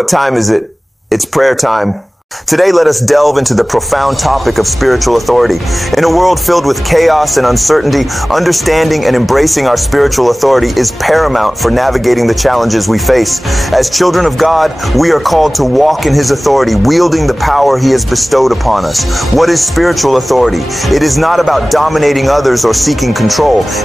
What time is it? It's prayer time. Today, let us delve into the profound topic of spiritual authority. In a world filled with chaos and uncertainty, understanding and embracing our spiritual authority is paramount for navigating the challenges we face. As children of God, we are called to walk in His authority, wielding the power He has bestowed upon us. What is spiritual authority? It is not about dominating others or seeking control.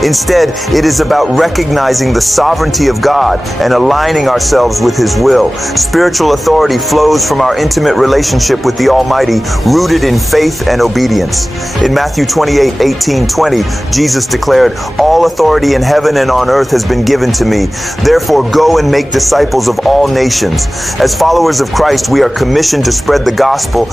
Instead, it is about recognizing the sovereignty of God and aligning ourselves with His will. Spiritual authority flows from our intimate relationship relationship with the Almighty, rooted in faith and obedience. In Matthew 28 18 20, Jesus declared, All authority in heaven and on earth has been given to me. Therefore, go and make disciples of all nations. As followers of Christ, we are commissioned to spread the gospel,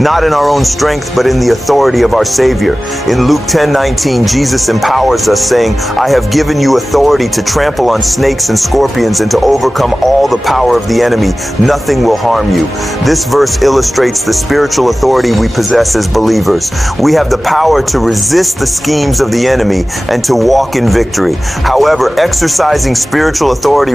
not in our own strength, but in the authority of our Savior. In Luke 10 19, Jesus empowers us, saying, I have given you authority to trample on snakes and scorpions and to overcome all the power of the enemy. Nothing will harm you. This verse illustrates the spiritual authority we possess as believers. We have the power to resist the schemes of the enemy and to walk in victory. However, exercising spiritual authority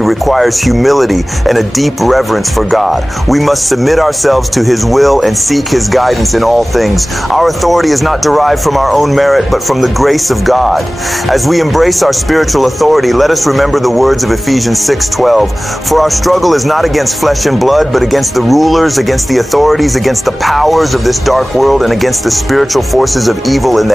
requires humility and a deep reverence for God. We must submit ourselves to His will and seek His guidance in all things. Our authority is not derived from our own merit, but from the grace of God. As we embrace our spiritual authority, let us remember the words of Ephesians 6:12. For our struggle is not against flesh and blood, but against the rulers, against the authorities, against against the powers of this dark world and against the spiritual forces of evil in the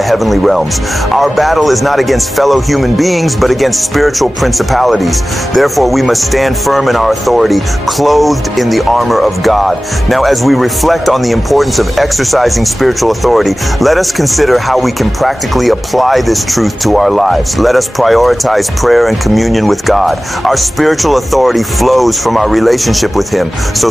heavenly realms. Our battle is not against fellow human beings, but against spiritual principalities. Therefore, we must stand firm in our authority, clothed in the armor of God. Now, as we reflect on the importance of exercising spiritual authority, let us consider how we can practically apply this truth to our lives. Let us prioritize prayer and communion with God. Our spiritual authority flows from our relationship with Him. So,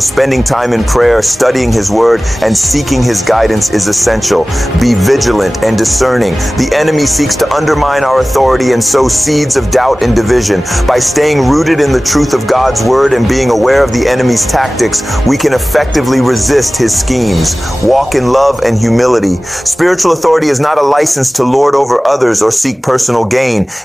spending time in prayer, studying His Word, Word and seeking His guidance is essential. Be vigilant and discerning. The enemy seeks to undermine our authority and sow seeds of doubt and division. By staying rooted in the truth of God's Word and being aware of the enemy's tactics, we can effectively resist his schemes. Walk in love and humility. Spiritual authority is not a license to lord over others or seek personal gain.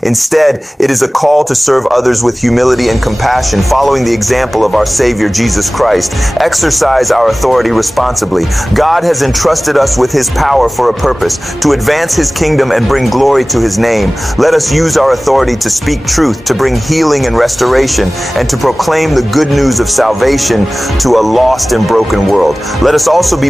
Instead, it is a call to serve others with humility and compassion, following the example of our Savior Jesus Christ. Exercise our authority responsibly responsibly. God has entrusted us with His power for a purpose, to advance His kingdom and bring glory to His name. Let us use our authority to speak truth, to bring healing and restoration, and to proclaim the good news of salvation to a lost and broken world. Let us also be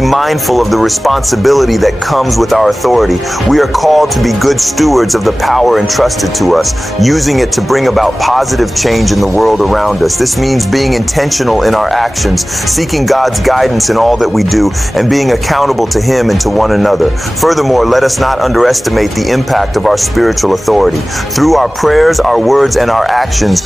mindful of the responsibility that comes with our authority. We are called to be good stewards of the power entrusted to us, using it to bring about positive change in the world around us. This means being intentional in our actions, seeking God's guidance in all that we do, and being accountable to Him and to one another. Furthermore, let us not underestimate the impact of our spiritual authority. Through our prayers, our words, and our actions,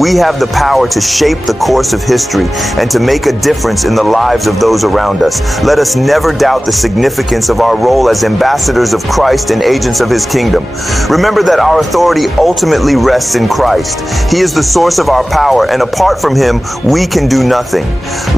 we have the power to shape the course of history and to make a difference in the lives of those around us. Let us never doubt the significance of our role as ambassadors of Christ and agents of His kingdom. Remember that our authority ultimately rests in Christ. He is the source of our power, and apart from Him, we can do nothing.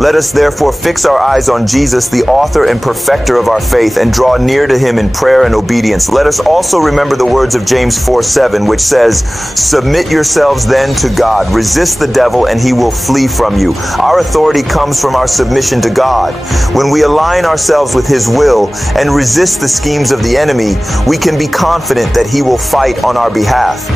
Let us therefore fix our eyes on Jesus, the author and perfecter of our faith, and draw near to him in prayer and obedience. Let us also remember the words of James 4 7, which says, Submit yourselves then to God, resist the devil, and he will flee from you. Our authority comes from our submission to God. When we align ourselves with his will and resist the schemes of the enemy, we can be confident that he will fight on our behalf.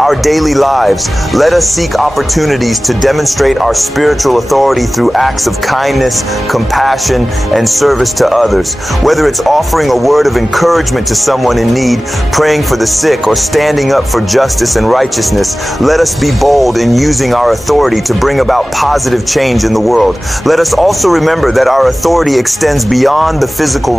Our daily lives, let us seek opportunities to demonstrate our spiritual authority through acts of kindness, compassion, and service to others. Whether it's offering a word of encouragement to someone in need, praying for the sick, or standing up for justice and righteousness, let us be bold in using our authority to bring about positive change in the world. Let us also remember that our authority extends beyond the physical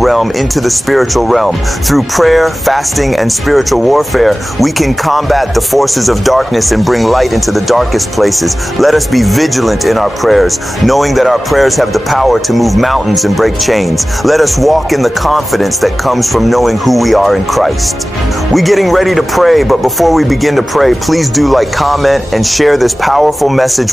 realm into the spiritual realm. Through prayer, fasting, and spiritual warfare, we can combat the forces of darkness and bring light into the darkest places. Let us be vigilant in our prayers, knowing that our prayers have the power to move mountains and break chains chains. Let us walk in the confidence that comes from knowing who we are in Christ. We're getting ready to pray, but before we begin to pray, please do like, comment, and share this powerful message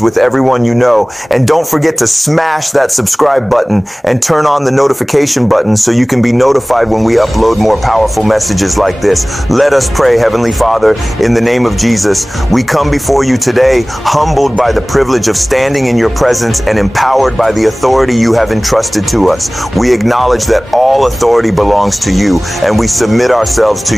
with everyone you know. And don't forget to smash that subscribe button and turn on the notification button so you can be notified when we upload more powerful messages like this. Let us pray, Heavenly Father, in the name of Jesus. We come before you today humbled by the privilege of standing in your presence and empowered by the authority you have entrusted to us. We acknowledge that all authority belongs to you and we submit ourselves to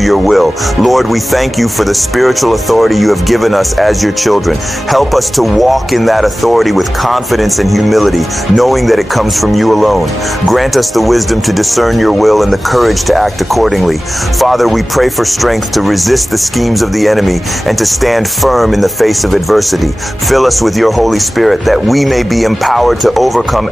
your will. Lord, we thank you for the spiritual authority you have given us as your children. Help us to walk in that authority with confidence and humility, knowing that it comes from you alone. Grant us the wisdom to discern your will and the courage to act accordingly. Father, we pray for strength to resist the schemes of the enemy and to stand firm in the face of adversity. Fill us with your Holy Spirit that we may be empowered to overcome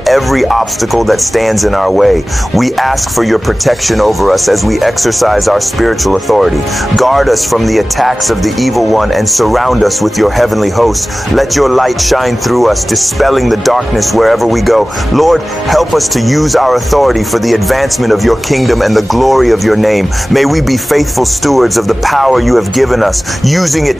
every obstacle that stands in our way. We ask for your protection over us as we exercise our spiritual authority. Guard us from the attacks of the evil one and surround us with your heavenly hosts. Let your light shine through us, dispelling the darkness wherever we go. Lord, help us to use our authority for the advancement of your kingdom and the glory of your name. May we be faithful stewards of the power you have given us, using it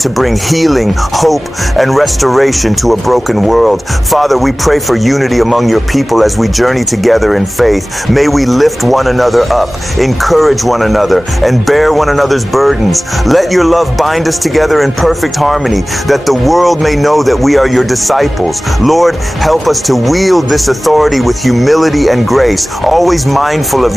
to bring healing, hope, and restoration to a broken world. Father, we pray for unity among your people as we journey together in faith. May we lift one another up, encourage one another, and bear one another's burdens. Let your love bind us together in perfect harmony, that the world may know that we are your disciples. Lord, help us to wield this authority with humility and grace, always mindful of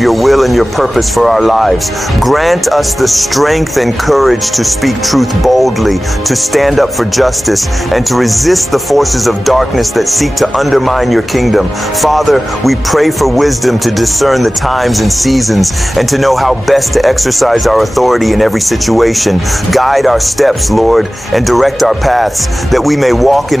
your will and your purpose for our lives. Grant us the strength and courage to speak truth boldly, to stand up for justice, and to resist the forces of darkness that seek to undermine your kingdom. Father, we pray for wisdom to discern the times and seasons and to know how best to exercise our authority in every situation. Guide our steps, Lord, and direct our paths that we may walk in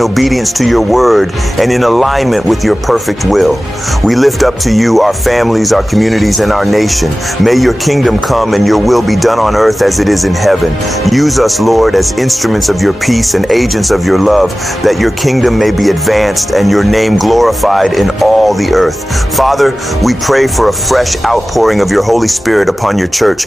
obedience to your word and in alignment with your perfect will. We lift up to you our families, our communities, and our nation. May your kingdom come and your will be done on earth as it is in heaven. Use us, Lord, as instruments of your peace and agents of your love, that your kingdom may be advanced and your name glorified in all the earth. Father, we pray for a fresh outpouring of your Holy Spirit upon your church.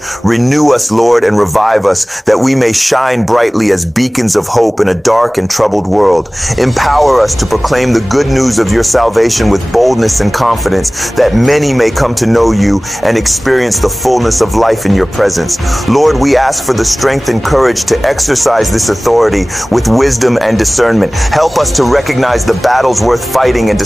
Renew us, Lord, and revive us that we may shine brightly as beacons of hope in a dark and troubled world. Empower us to proclaim the good news of your salvation with boldness and confidence that many may come to know you and experience the fullness of life in your presence. Lord, we ask for the strength and courage to exercise this authority with wisdom and discernment. Help us to recognize the battles worth fighting and to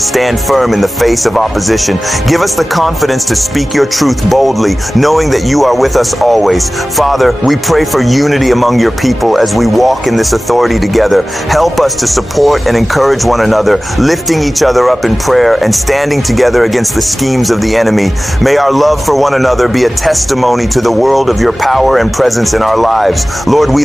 stand firm in the face of opposition. Give us the confidence to speak your truth boldly, knowing that you are with us always. Father, we pray for unity among your people as we walk in this authority together. Help us to support and encourage one another, lifting each other up in prayer and standing together against the schemes of the enemy. May our love for one another be a testimony to the world of your power and presence in our lives. Lord, we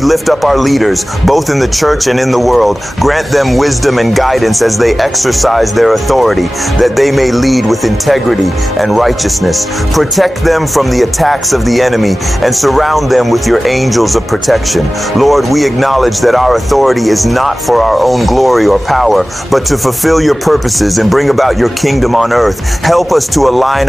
lift up our leaders, both in the church and in the world. Grant them wisdom and guidance as they exercise their authority, that they may lead with integrity and righteousness. Protect them from the attacks of the enemy and surround them with your angels of protection. Lord, we acknowledge that our authority is not for our own glory or power, but to fulfill your purposes and bring about your kingdom on earth. Help us to align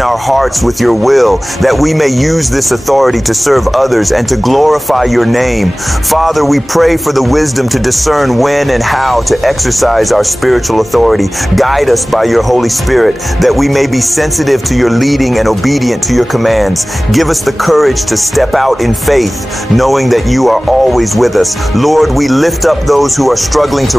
our hearts with your will, that we may use this authority to serve others and to glorify your name. Father, we pray for the wisdom to discern when and how to exercise our spiritual authority. Guide us by your Holy Spirit, that we may be sensitive to your leading and obedient to your commands. Give us the courage to step out in faith, knowing that you are always with us. Lord, we lift up those who are struggling to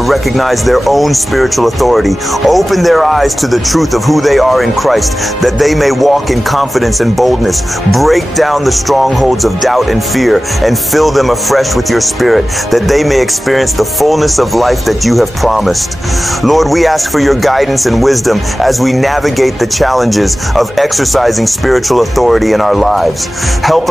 recognize their own spiritual authority. Open their eyes to the truth of who they are in Christ, that they may walk in confidence and boldness. Break down the strongholds of doubt and fear and fill them afresh with your spirit, that they may experience the fullness of life that you have promised. Lord, we ask for your guidance and wisdom as we navigate the challenges of exercising spiritual authority in our lives. Help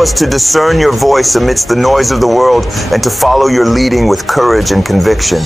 us to discern your voice amidst the noise of the world and to follow your leading with courage and conviction.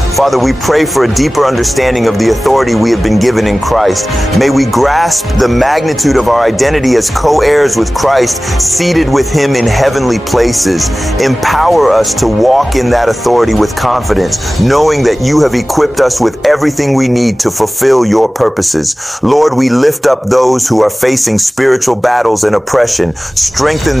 Father, we pray for a deeper understanding of the authority we have been given in Christ. May we grasp the magnitude of our identity as co-heirs with Christ, seated with him in heavenly places. Empower us to walk in that authority with confidence, knowing that you have equipped us with everything we need to fulfill your purposes. Lord, we lift up those who are facing spiritual battles and oppression. Strengthen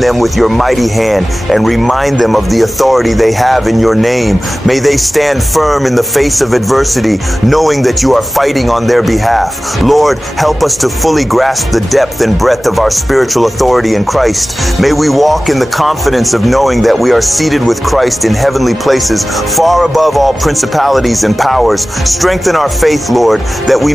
them with your mighty hand and remind them of the authority they have in your name. May they stand firm in the face of adversity, knowing that you are fighting on their behalf. Lord, help us to fully grasp the depth and breadth of our spiritual authority in Christ. May we walk in the confidence of knowing that we are seated with Christ in heavenly places, far above all principalities and powers. Strengthen our faith, Lord, that we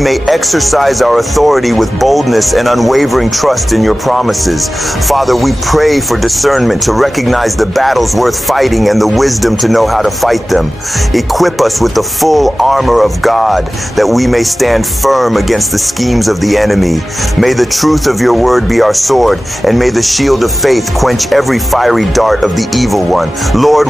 may exercise our authority with boldness and unwavering trust in your promises. Father, we pray for discernment to recognize the battles worth fighting and the wisdom to know how to fight them. Equip us with the full armor of God that we may stand firm against the schemes of the enemy. May the truth of your word be our sword, and may the shield of faith quench every fiery dart of the evil one. Lord,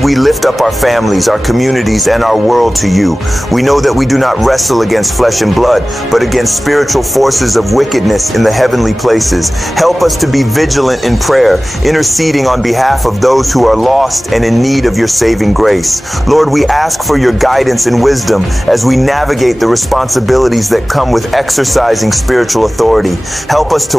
we lift up our families, our communities, and our world to you. We know that we do not wrestle against flesh and blood, but against spiritual forces of wickedness in the heavenly places. Help us to be vigilant in prayer, interceding on behalf of those who are lost and in need of your saving grace. Lord, we ask for your guidance and wisdom as we navigate the responsibilities that come with exercising spiritual authority. Help us to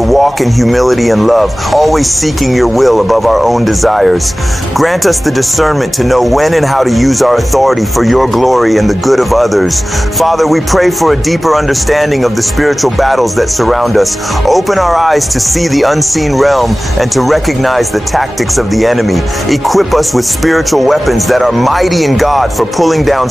walk in humility and love, always seeking your will above our own desires. Grant us the discernment to know when and how to use our authority for your glory and the good of others. Father, we pray for a deeper understanding of the spiritual battles that surround us. Open our eyes to see the unseen realm and to recognize the tactics of the enemy. Equip us with spiritual weapons that are mighty in God for pulling down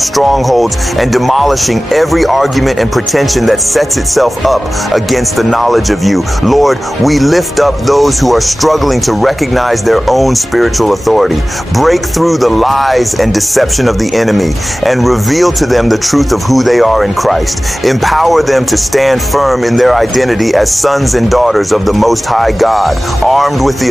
strongholds and demolishing every argument and pretension that sets itself up against the knowledge of you. Lord, we lift up those who are struggling to recognize their own spiritual authority. Break through the lies and deception of the enemy and reveal to them the truth of who they are in Christ. Empower them to stand firm in their identity as sons and daughters of the Most High God, armed with the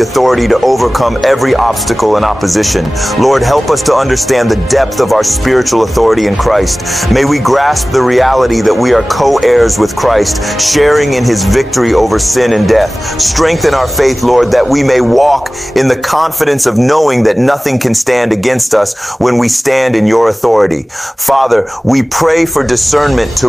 authority to overcome every obstacle and opposition. Lord, help us to understand the depth of our spiritual authority in Christ. May we grasp the reality that we are co-heirs with Christ, sharing in his victory over sin and death. Strengthen our faith, Lord, that we may walk in the confidence of knowing that nothing can stand against us when we stand in your authority. Father, we pray for discernment to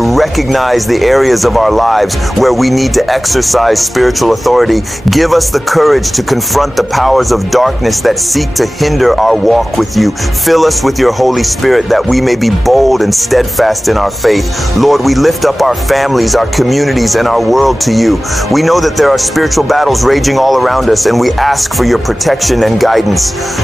recognize the areas of our lives where we need to exercise spiritual authority. Give us the courage to confront the powers of darkness that seek to hinder our walk with you. Fill us with your Holy Spirit that we may be bold and steadfast in our faith. Lord, we lift up our families, our communities, and our world to you. We know that there are spiritual battles raging all around us, and we ask for your protection and guidance.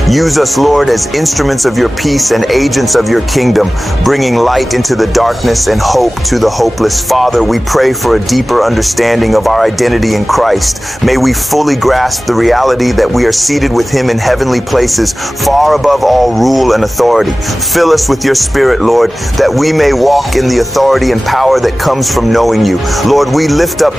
Use us, Lord, as instruments of your peace and agents of your kingdom, bringing light into the darkness and hope to the hopeless. Father, we pray for a deeper understanding of our identity in Christ. May we fully grasp the reality that we are seated with him in heavenly places, far above all rule and authority. Fill us with your spirit, Lord, that we may walk in the authority and power that comes from knowing you. Lord, we lift up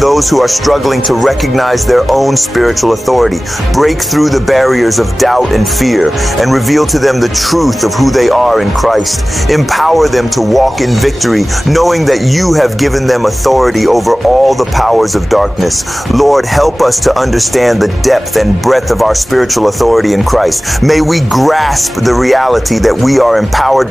those who are struggling to recognize their own spiritual authority. Break through the barriers of doubt and fear and reveal to them the truth of who they are in Christ. Empower them to walk in victory, knowing that you have given them authority over all the powers of darkness. Lord, help us to understand the depth and breadth of our spiritual authority in Christ. May we grasp the reality that we are empowered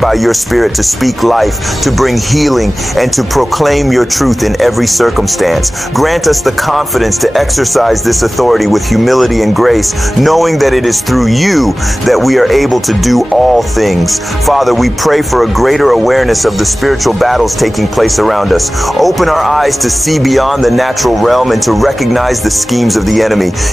by your Spirit to speak life, to bring healing, and to proclaim your truth in every circumstance. Grant us the confidence to exercise this authority with humility and grace, knowing that it is through you that we are able to do all things. Father, we pray for a greater awareness of the spiritual battles taking place around us. Open our eyes to see beyond the natural realm and to recognize the schemes of the enemy.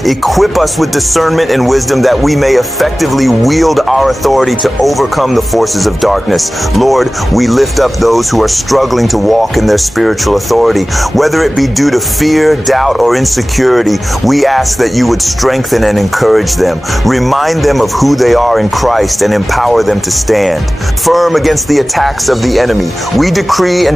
Equip us with discernment and wisdom that we may effectively wield our authority to overcome the forces of darkness. Lord, we lift up those who are struggling to walk in their spiritual authority. Whether it be due to fear, doubt, or insecurity, we ask that you would strengthen and encourage them. Remind them of who they are in Christ and empower them to stand. Firm against the attacks of the enemy, we decree and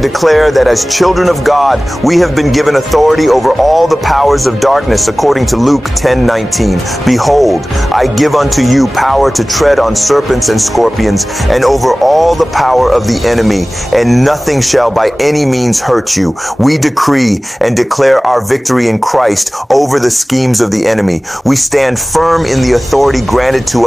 declare that as children of God, we have been given authority over all the powers of darkness according to Luke 10:19. Behold, I give unto you power to tread on serpents and scorpions and over all the power of the enemy, and nothing shall by any means hurt you. We decree and declare our victory in Christ over the schemes of the enemy. We stand firm in the authority granted to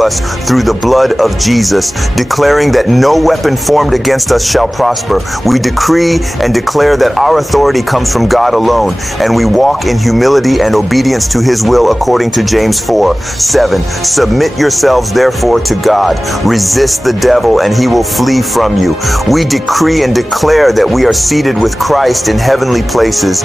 us through the blood of Jesus, declaring that no weapon formed against us shall prosper. We decree and declare that our authority comes from God alone, and we walk in humility and obedience to his will according to James 4 7. Submit yourselves therefore to God. Resist the devil, and he will flee from you. We decree and declare that we are seated with Christ in heavenly places,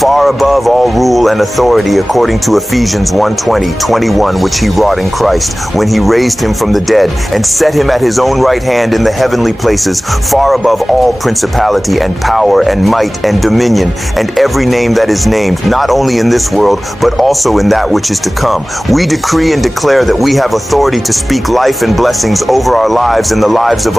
far above all rule and authority, according to Ephesians 1 20, 21, which he wrought in Christ when he raised him from the dead and set him at his own right hand in the heavenly places, far above all principality and power and might and dominion and every name that is named, not only in this world, but also in that which is to come. We decree and declare that we have authority to speak life and blessings over our lives and the lives of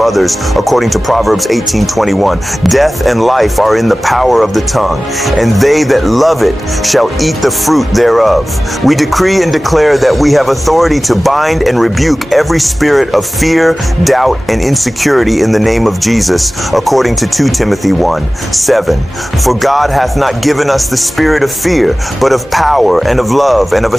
others, according to Proverbs 18:21. Death and life are in the power of the tongue, and they that love it shall eat the fruit thereof. We decree and declare that we have authority to bind and rebuke every spirit of fear, doubt, and insecurity in the name of Jesus, according to 2 Timothy 1 7. For God hath not given us the spirit of fear, but of power and of love and of a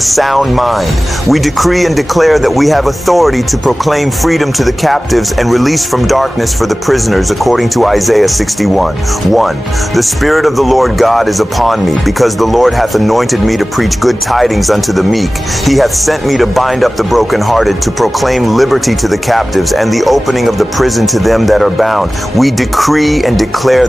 sound mind. We decree and declare that we have authority to proclaim freedom to the captives and release from darkness for the prisoners, according to Isaiah 61 1. The Spirit of the Lord God is upon me, because the Lord hath anointed me to preach good tidings unto the meek. He hath sent me to bind up the brokenhearted, to proclaim liberty to the captives, and the opening of the prison to them that are bound. We decree and declare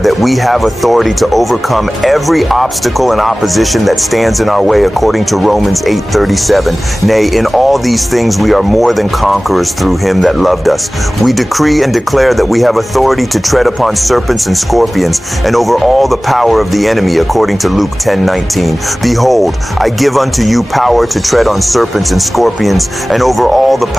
that we have authority to overcome every obstacle and opposition that stands in our way, according to Romans 8:37. Nay, in all these things we are more than conquerors through him that loved us. We decree and declare that we have authority to tread upon serpents and scorpions and over all the power of the enemy, according to Luke 10:19. Behold, I give unto you power to tread on serpents and scorpions and over all the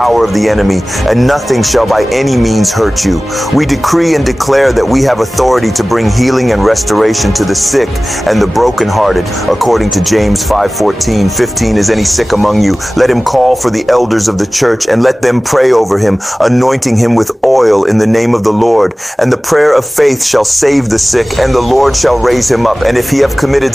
power of the enemy, and nothing shall by any means hurt you. We decree and declare that we have authority to bring healing and restoration to the sick and the brokenhearted, according to James 5:14. 15 is any sick among you, let him call for the elders of the church and let them pray over him, anointing him with oil in the name of the Lord. And the prayer of faith shall save the sick, and the Lord shall raise him up. And if he have committed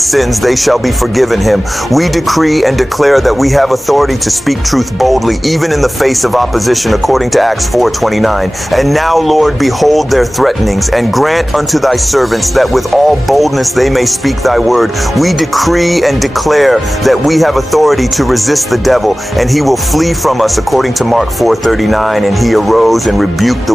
sins, they shall be forgiven him. We decree and declare that we have authority to speak truth boldly, even in the face of opposition, according to Acts 4:29. And now, Lord, behold their threatenings, and grant unto thy servants that with all boldness they may speak thy word. We decree and declare that we have authority to resist the devil, and he will flee from us, according to Mark 4:39. And he arose and rebuked the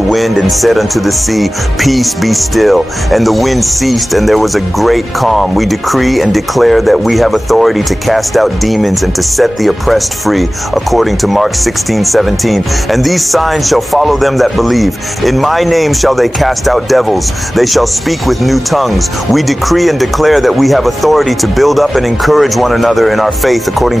wind and said unto the sea, Peace be still. And the wind ceased, and there was a great calm. We decree and declare that we have authority to cast out demons and to set the oppressed free, according to Mark 16:17. And these signs shall follow them that believe. In my name shall they cast out devils. They shall speak with new tongues. We decree and declare that we have authority to build up and encourage one another in our faith, according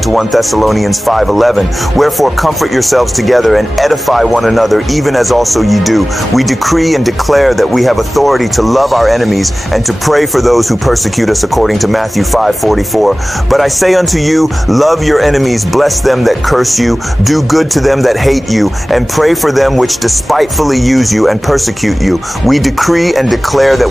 to 1 Thessalonians 5:11. Wherefore comfort yourselves together and edify one another, even as also ye do. We decree and declare that we have authority to love our enemies and to pray for those who persecute us, according to Matthew 5:44. But I say unto you, love your enemies, bless them that curse you, do good to them that hate you, and pray for them which despitefully use you and persecute you. We decree and declare that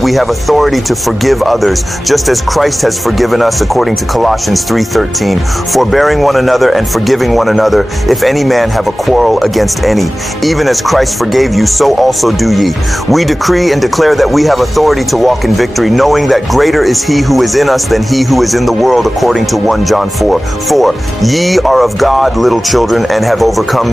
we have authority to forgive others, just as Christ has forgiven us, according to 3:13, forbearing one another and forgiving one another, if any man have a quarrel against any. Even as Christ forgave you, so also do ye. We decree and declare that we have authority to walk in victory, knowing that greater is he who is in us than he who is in the world, according to 1 John 4. 4. Ye are of God, little children, and have overcome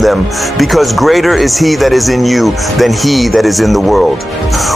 them, because greater is he that is in you than he that is in the world.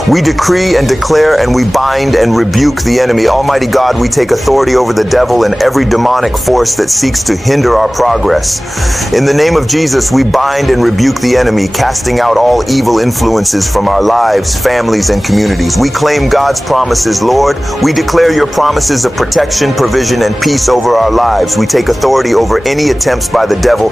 We decree and declare and we bind and rebuke the enemy. Almighty God, we take authority over the devil and every demonic force that seeks to hinder our progress. In the name of Jesus, we bind and rebuke the enemy, casting out all evil influences from our lives, families, and communities. We claim God's promises, Lord. We declare your promises of protection, provision, and peace over our lives. We take authority over any attempts by the devil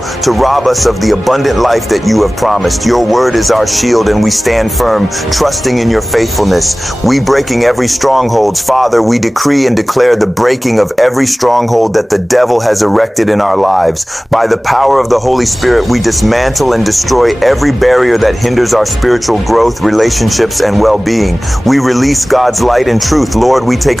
to rob us of the abundant life that you have promised. Your word is our shield and we stand firm, trusting in your faithfulness. We breaking every stronghold. Father, we decree and declare the breaking of every stronghold that the devil has erected in our lives. By the power of the Holy Spirit, we dismantle and destroy every barrier that hinders our spiritual growth, relationships, and well-being. We release God's light and truth. Lord, we take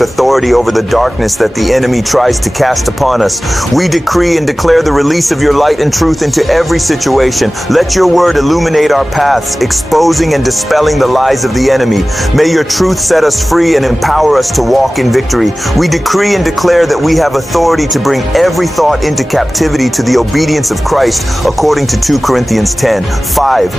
authority over the darkness that the enemy tries to cast upon us. We decree and declare the release of your light and truth into every situation. Let your word illuminate our paths, exposing and dispelling the lies of the enemy. May your truth set us free and empower us to walk in victory. We decree and declare that we have authority to bring every thought into captivity to the obedience of Christ, according to 2 Corinthians 10. 5.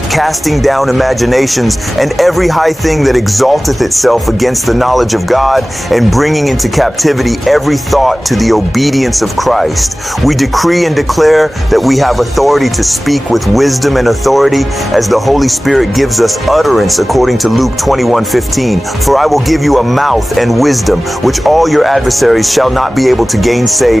Casting down imaginations and every high thing that exalteth itself against the knowledge of God, and bringing into captivity every thought to the obedience of Christ. We decree and declare that we have authority to speak with wisdom and authority as the Holy Spirit gives us utterance according to Luke 21 15. For I will give you a mouth and wisdom, which all your adversaries shall not be able to gainsay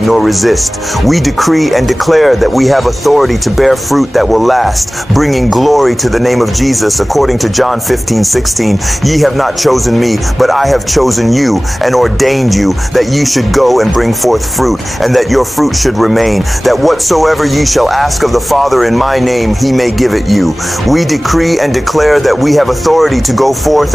nor resist. We decree and declare that we have authority to bear fruit that will last, bringing glory to the name of Jesus according to John 15 16. Ye have not chosen me, but I have chosen you and ordained you that ye should go and bring forth fruit, and that your fruit should remain, that whatsoever ye shall ask of the Father in my name, he may give it you. We decree and declare that we have authority to go forth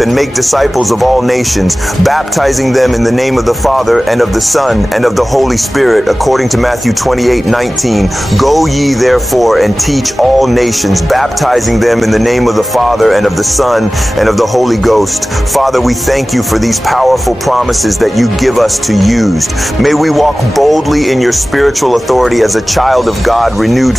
and make disciples of all nations, baptizing them in the name of the Father and of the Son and of the Holy Spirit, according to Matthew 28 19. Go ye therefore and teach all nations, baptizing them in the name of the Father and of the Son and of the Holy Ghost. Father, we thank you for these powerful promises that you give us to use. May we walk boldly in your spiritual authority as a child of God, renewed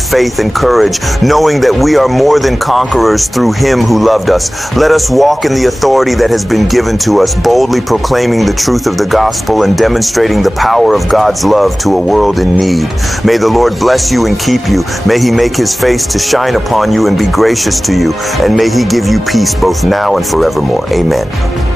faith and courage, knowing that we are more than conquerors through him who loved us. Let us walk in the authority that has been given to us, boldly proclaiming the truth of the gospel and demonstrating the power God's love to a world in need. May the Lord bless you and keep you. May he make his face to shine upon you and be gracious to you. And may he give you peace both now and forevermore. Amen.